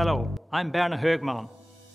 I'm Berne Högman,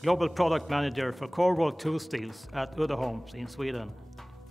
Global Product Manager for Cold Work Tool Steels at Uddeholm in Sweden.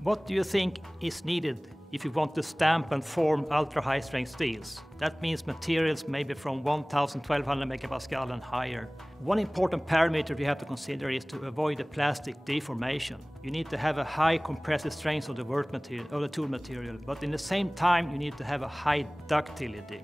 What do you think is needed if you want to stamp and form ultra-high strength steels? That means materials maybe from 1200 megapascal and higher. One important parameter you have to consider is to avoid the plastic deformation. You need to have a high compressive strength of the work material, of the tool material, but in the same time you need to have a high ductility.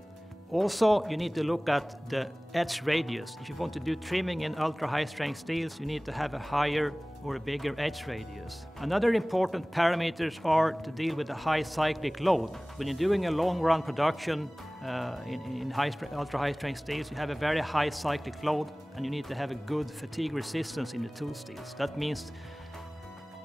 Also, you need to look at the edge radius. If you want to do trimming in ultra high strength steels, you need to have a higher or a bigger edge radius. Another important parameters are to deal with the high cyclic load. When you're doing a long run production uh, in, in high, ultra high strength steels, you have a very high cyclic load and you need to have a good fatigue resistance in the tool steels. That means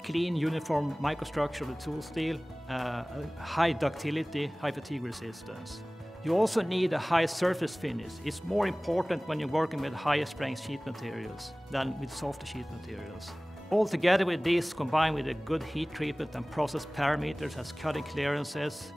clean uniform microstructure of the tool steel, uh, high ductility, high fatigue resistance. You also need a high surface finish. It's more important when you're working with higher strength sheet materials than with softer sheet materials. Altogether with this, combined with a good heat treatment and process parameters as cutting clearances,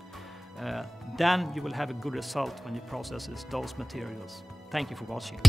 uh, then you will have a good result when you process those materials. Thank you for watching.